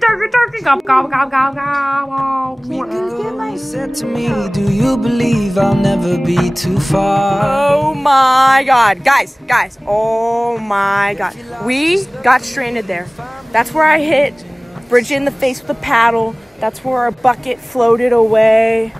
turkey, turkey, turkey, gobble, gobble, gobble, gobble, gobble. Said to me, Do you believe I'll never be too far? Oh my god. Guys, guys. Oh my god. We got stranded there. That's where I hit Bridget in the face with a paddle. That's where our bucket floated away.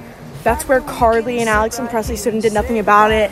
That's where Carly and Alex and Presley stood and did nothing about it.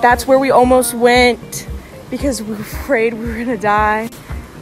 That's where we almost went because we were afraid we were gonna die.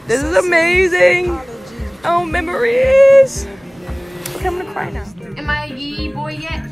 This is amazing. Oh, memories. Okay, I'm gonna cry now. Am I a yee boy yet?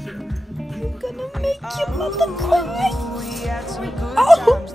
I'm gonna make your mother cry. Oh, oh.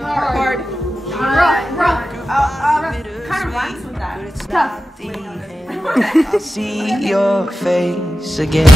Hard. Hard. Rough, rough. Kind of rhymes with that. Tough. I'll see your face again.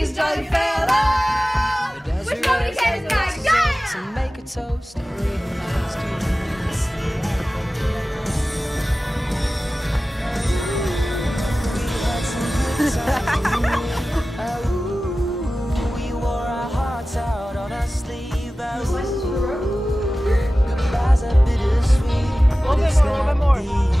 Little bit more, a little bit more.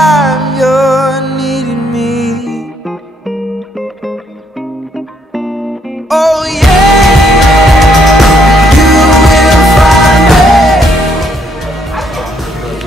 time you're needing me. Oh, yeah, you will find me.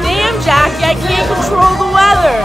Damn, Jackie, I can't control the weather.